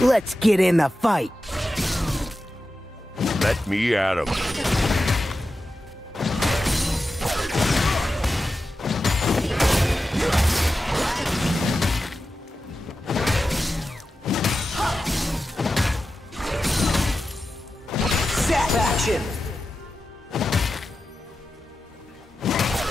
Let's get in the fight. Let me at him.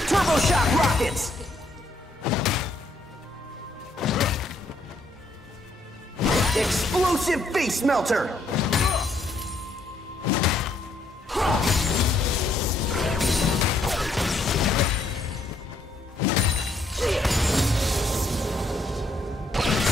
Turbo shock rockets! heavy smelter!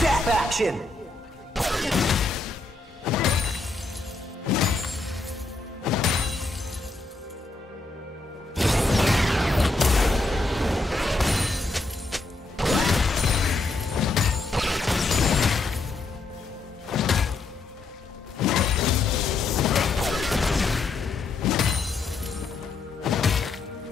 Zap action!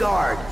guard.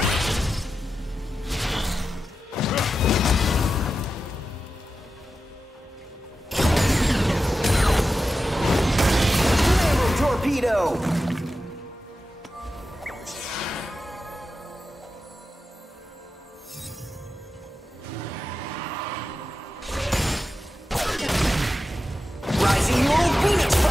ship.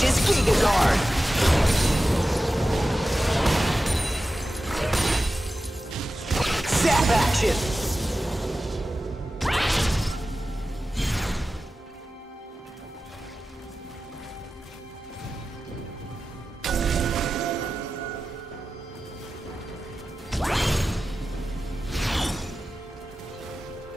engages Gigaguard! Zap action!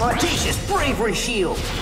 Audacious Bravery Shield!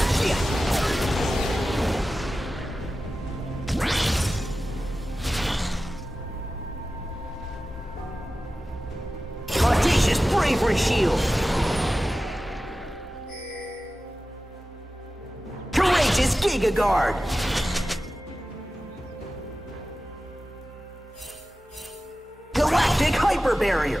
Hyper Barrier.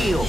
shield.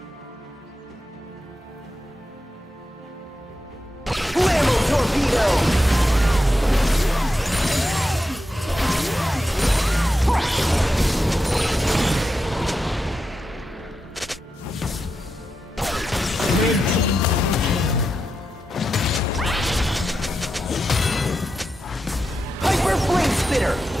Jupiter!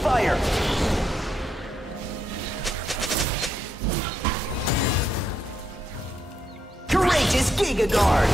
fire! Courageous Giga Guard!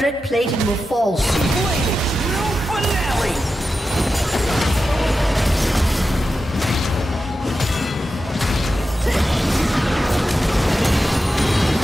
Turret plating will fall soon.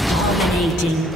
Dominating.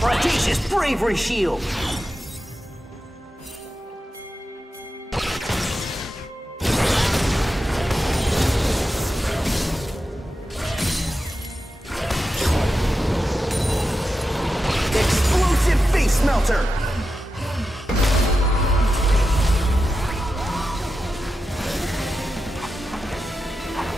Audacious bravery shield!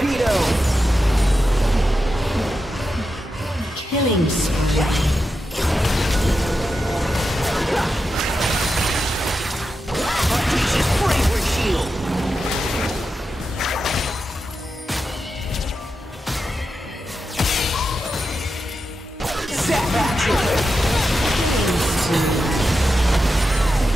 torpedo! Killing spree.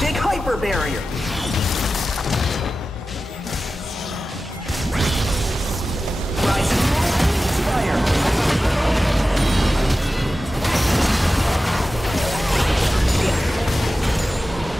Big hyper barrier.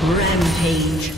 Rampage.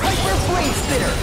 Hyper Blade Spitter!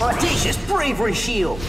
Audacious Bravery Shield!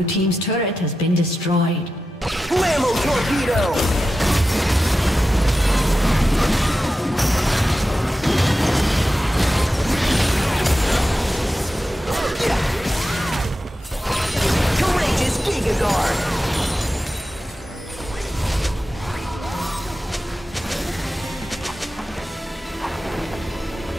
Blue Team's turret has been destroyed. Mammal torpedo!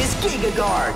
is Giga Guard.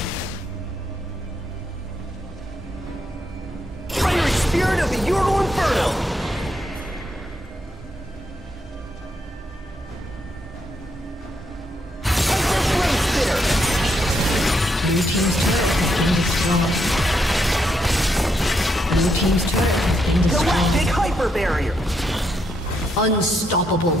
palpable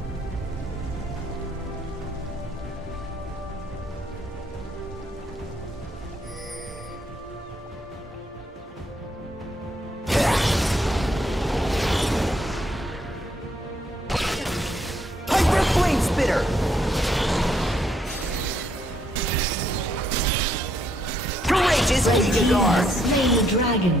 Dragon.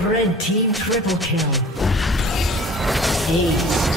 Red team triple kill. Ace.